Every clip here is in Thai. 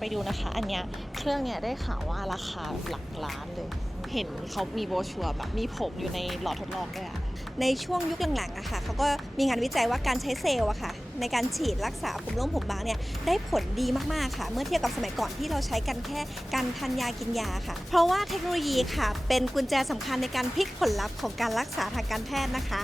ไปดูนะคะ อันเนี้ยเครื่องเนี้ยได้ข่าวว่าราคาหลักล้านเลย เห็นเขามีโบชัวร์แบบมีผมอยู่ในหลอดทดลองด้วยอะในช่วงยุคหลังๆอะค่ะเขาก็มีงานวิจัยว่าการใช้เซลล์อะค่ะ ในการฉีดรักษาผมร่วงผมบางเนี่ยได้ผลดีมากๆค่ะ เมื่อเทียบกับสมัยก่อนที่เราใช้กันแค่การทานยากินยาค่ะ เพราะว่าเทคโนโลยีค่ะ เป็นกุญแจสำคัญในการพลิกผลลัพธ์ของการรักษาทางการแพทย์นะคะ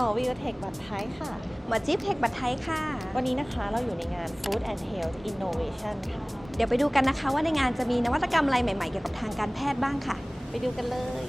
มอวิวเทคบัตไทยค่ะ หมอจิ๊บเทคบัตไทยค่ะ วันนี้นะคะเราอยู่ในงาน Food and Health Innovation ค่ะ เดี๋ยวไปดูกันนะคะว่าในงานจะมีนวัตกรรมอะไรใหม่ๆเกี่ยวกับทางการแพทย์บ้างค่ะ ไปดูกันเลย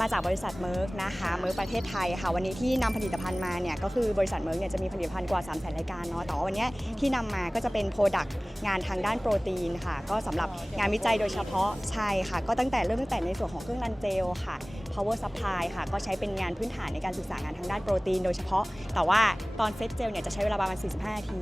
มาจากบริษัทเมิร์กนะคะเมิร์กประเทศไทยค่ะวันนี้ที่นำผลิตภัณฑ์มาเนี่ยก็คือบริษัทเมิร์กเนี่ยจะมีผลิตภัณฑ์กว่า 3 0 0 0 0รายการเนาะแต่ว่าวันเนี้ยที่นำมาก็จะเป็นโปรดักต์งานทางด้านโปรตีนค่ะ ก็สำหรับงานวิจัยโดยเฉพาะใช่ค่ะ ก็ตั้งแต่เริ่มตั้งแต่ในส่วนของเครื่องรันเจลค่ะ power supply ค่ะ ก็ใช้เป็นงานพื้นฐานในการศึกษางานทางด้านโปรตีนโดยเฉพาะ แต่ว่าตอนเซตเจลเนี่ยจะใช้เวลาประมาณ 45 นาที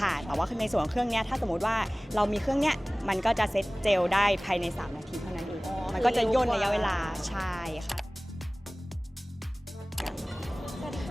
ค่ะ แต่ว่าในส่วนของเครื่องเนี้ยถ้าสมมติว่าเรามีเครื่องเนี้ยมันก็จะเซตเจลได้ภายใน 3 นาทีเท่านั้นเองอ๋อ มันก็จะย่นคือเร็วกว่าระยะเวลาใช่ค่ะ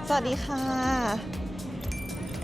สวัสดีค่ะ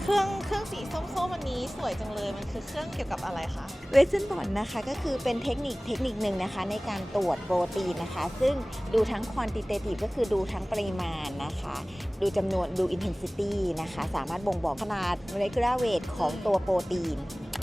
เครื่องเครื่องสีส้มๆวันนี้สวยจังเลย มันคือเครื่องเกี่ยวกับอะไรคะ เวสเซนบอลนะคะก็คือเป็นเทคนิคเทคนิคหนึ่งนะคะ ในการตรวจโปรตีนนะคะ ซึ่งดูทั้ง quantitative ก็คือดูทั้งปริมาณนะคะ ดูจำนวนดู intensity นะคะ สามารถบ่งบอกขนาด molecular weight ของตัวโปรตีน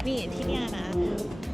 นี่ที่เนี่ยนะ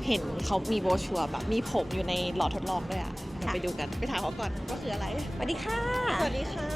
เห็นเขามีโบรชัวร์แบบมีผมอยู่ในหลอดทดลองด้วยอะเดี๋ยวไปดูกันไปถามเขาก่อนว่าคืออะไร สวัสดีค่ะ สวัสดีค่ะ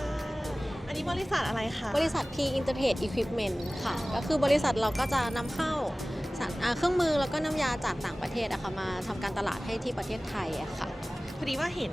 อันนี้บริษัทอะไรคะ บริษัท P Intertrade Equipment ค่ะ ก็คือบริษัทเราก็จะนำเข้าสารอ่าเครื่องมือแล้วก็น้ำยาจากต่างประเทศอะค่ะมาทำการตลาดให้ที่ประเทศไทยอะค่ะ พอดีว่าเห็น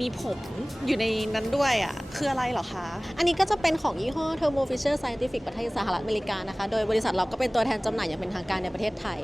มีผมอยู่ในนั้นด้วยอะ คืออะไรเหรอคะ อันนี้ก็จะเป็นของยี่ห้อ Thermo Fisher Scientific ประเทศสหรัฐอเมริกานะคะ โดยบริษัทเราก็เป็นตัวแทนจำหน่ายอย่างเป็นทางการในประเทศไทย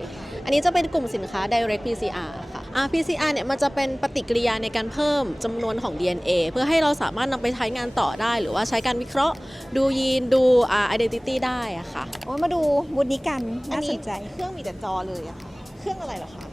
อันนี้จะเป็นกลุ่มสินค้า Direct PCR ค่ะอ่า PCR เนี่ยมันจะเป็นปฏิกิริยาในการเพิ่มจำนวนของ DNA เพื่อให้เราสามารถนำไปใช้งานต่อได้ หรือว่าใช้การวิเคราะห์ ดูยีนดูอ่า identity ได้อะค่ะ โอ้ยมาดูบูธนี้กันอันน่านี้สนใจ เครื่องมีแต่จอเลยอะค่ะ เครื่องอะไรเหรอคะ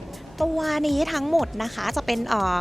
ตัวนี้ทั้งหมดนะคะจะเป็น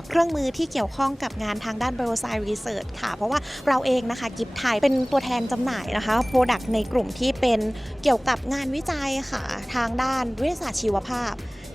เครื่องมือที่เกี่ยวข้องกับงานทางด้าน Bioscience Research ค่ะ เพราะว่าเราเองนะคะกิฟไทยเป็นตัวแทนจำหน่ายนะคะโปรดักต์ในกลุ่มที่เป็นเกี่ยวกับงานวิจัยค่ะ ทางด้านวิทยาศาสตร์ชีวภาพ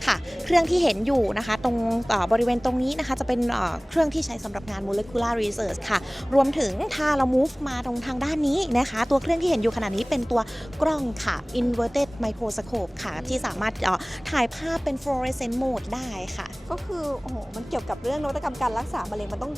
ค่ะ เครื่องที่เห็นอยู่นะคะ ตรงเอ่อบริเวณตรงนี้นะคะ จะเป็นเอ่อเครื่องที่ใช้สำหรับงาน molecular research ค่ะ รวมถึงถ้าเรา move มาตรงทางด้านนี้นะคะ ตัวเครื่องที่เห็นอยู่ขณะนี้เป็นตัวกล้องค่ะ inverted microscope ค่ะ ที่สามารถเอ่อถ่ายภาพเป็น fluorescent mode ได้ค่ะ ก็คือโอ้โหมันเกี่ยวกับเรื่องนวัตกรรมการรักษามะเร็งมันต้อง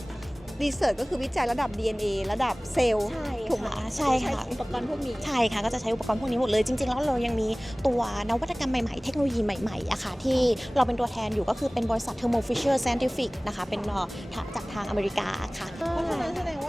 รีเสิร์ชก็คือวิจัยระดับ DNA ระดับเซลล์ใช่ถูกไหมค่ะใช่ค่ะอุปกรณ์พวกนี้ใช่ค่ะก็จะใช้อุปกรณ์พวกนี้หมดเลยจริง ๆ แล้วเรายังมีตัวนวัตกรรมใหม่ๆ เทคโนโลยีใหม่ๆอะค่ะที่เราเป็นตัวแทนอยู่ก็คือเป็นบริษัท Thermo Fisher Scientific นะคะเป็นเอ่อจากทางอเมริกาค่ะเพราะฉะนั้นแสดงว่า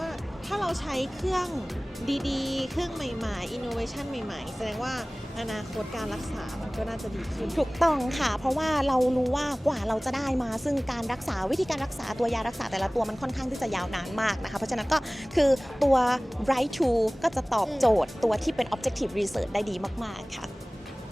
ถ้าเราใช้เครื่องดีๆ เครื่องใหม่ๆ อินโนเวชันใหม่ๆ แสดงว่าอนาคตการรักษา มันก็น่าจะดีขึ้น ถูกต้องค่ะ เพราะว่าเรารู้ว่ากว่าเราจะได้มา ซึ่งการรักษาวิธีการรักษาตัวยารักษาแต่ละตัวมันค่อนข้างที่จะยาวนานมากนะคะ เพราะฉะนั้นก็คือตัว right to ก็จะตอบโจทย์ตัวที่เป็น objective research ได้ดีมากๆค่ะ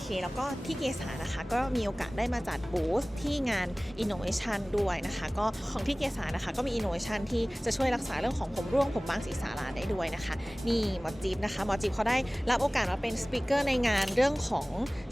เคแล้วก็ที่เกษานะคะก็มีโอกาสได้มาจัดบูธที่งาน Innovation ด้วยนะคะ ก็ของที่เกษานะคะก็มี Innovation ที่จะช่วยรักษาเรื่องของผมร่วงผมบางศีรษะลาได้ด้วยนะคะ นี่หมอจิ๊บนะคะหมอจิ๊บเขาได้รับโอกาสมาเป็นสปิเกอร์ในงานเรื่องของ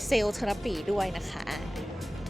เซลล์เทอราปีด้วยนะคะ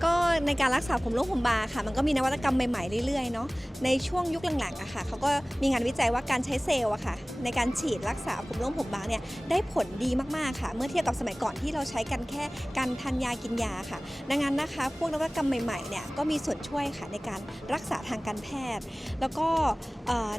ก็ในการรักษาผมร่วงผมบางค่ะ มันก็มีนวัตกรรมใหม่ๆเรื่อยๆเนาะในช่วงยุคหลังๆอะค่ะเขาก็มีงานวิจัยว่าการใช้เซลล์อะค่ะ ในการฉีดรักษาผมร่วงผมบางเนี่ยได้ผลดีมากๆค่ะ เมื่อเทียบกับสมัยก่อนที่เราใช้กันแค่การทานยากินยาค่ะ ดังนั้นนะคะ พวกนวัตกรรมใหม่ๆเนี่ยก็มีส่วนช่วยค่ะในการรักษาทางการแพทย์ แล้วก็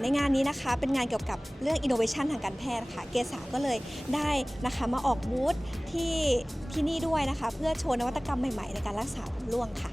ในงานนี้นะคะเป็นงานเกี่ยวกับเรื่อง innovation ทางการแพทย์ค่ะ เกษาก็เลยได้นะคะมาออกบูธที่ที่นี่ด้วยนะคะ เพื่อโชว์นวัตกรรมใหม่ๆ ในการรักษาผมร่วงค่ะ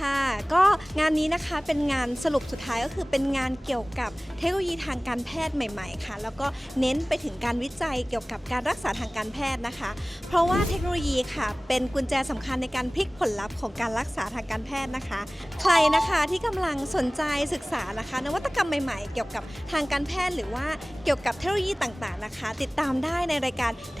ค่ะ ก็งานนี้นะคะเป็นงานสรุปสุดท้ายก็คือเป็นงานเกี่ยวกับเทคโนโลยีทางการแพทย์ใหม่ๆค่ะ แล้วก็เน้นไปถึงการวิจัยเกี่ยวกับการรักษาทางการแพทย์นะคะ เพราะว่าเทคโนโลยีค่ะ เป็นกุญแจสำคัญในการพลิกผลลัพธ์ของการรักษาทางการแพทย์นะคะ ใครนะคะที่กำลังสนใจศึกษานะคะ นวัตกรรมใหม่ๆ เกี่ยวกับทางการแพทย์หรือว่าเกี่ยวกับเทคโนโลยีต่างๆนะคะ ติดตามได้ในรายการเ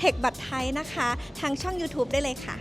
ทคบัตไทยนะคะ ทางช่อง YouTube ได้เลยค่ะ